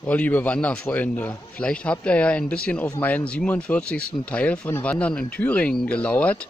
Oh, liebe Wanderfreunde, vielleicht habt ihr ja ein bisschen auf meinen 47. Teil von Wandern in Thüringen gelauert.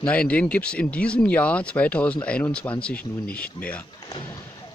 Nein, den gibt's in diesem Jahr 2021 nun nicht mehr.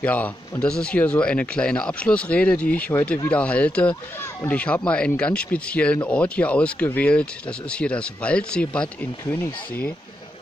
Ja, und das ist hier so eine kleine Abschlussrede, die ich heute wieder halte. Und ich habe mal einen ganz speziellen Ort hier ausgewählt. Das ist hier das Waldseebad in Königssee.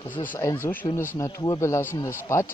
Das ist ein so schönes naturbelassenes Bad,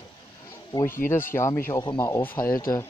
wo ich jedes Jahr mich auch immer aufhalte.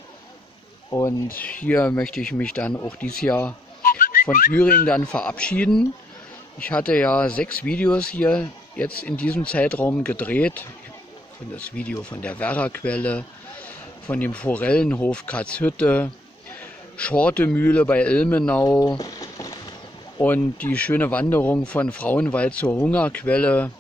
Und hier möchte ich mich dann auch dieses Jahr von Thüringen dann verabschieden. Ich hatte ja sechs Videos hier jetzt in diesem Zeitraum gedreht. Von das Video von der Werra-Quelle, von dem Forellenhof Katzhütte, Schortemühle bei Ilmenau und die schöne Wanderung von Frauenwald zur Hungerquelle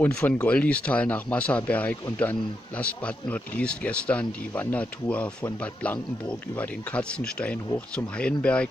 und von Goldistal nach Masserberg und dann last but not least gestern die Wandertour von Bad Blankenburg über den Katzenstein hoch zum Hainberg.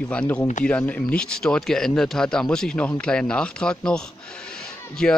Die Wanderung, die dann im Nichts dort geendet hat. Da muss ich noch einen kleinen Nachtrag noch hier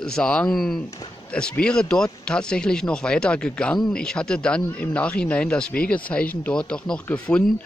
äh, sagen. Es wäre dort tatsächlich noch weiter gegangen. Ich hatte dann im Nachhinein das Wegezeichen dort doch noch gefunden.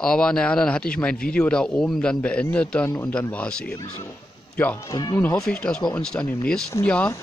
Aber naja, dann hatte ich mein Video da oben dann beendet dann und dann war es eben so. Ja, und nun hoffe ich, dass wir uns dann im nächsten Jahr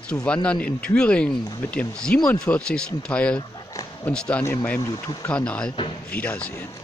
zu Wandern in Thüringen mit dem 47. Teil uns dann in meinem YouTube-Kanal wiedersehen.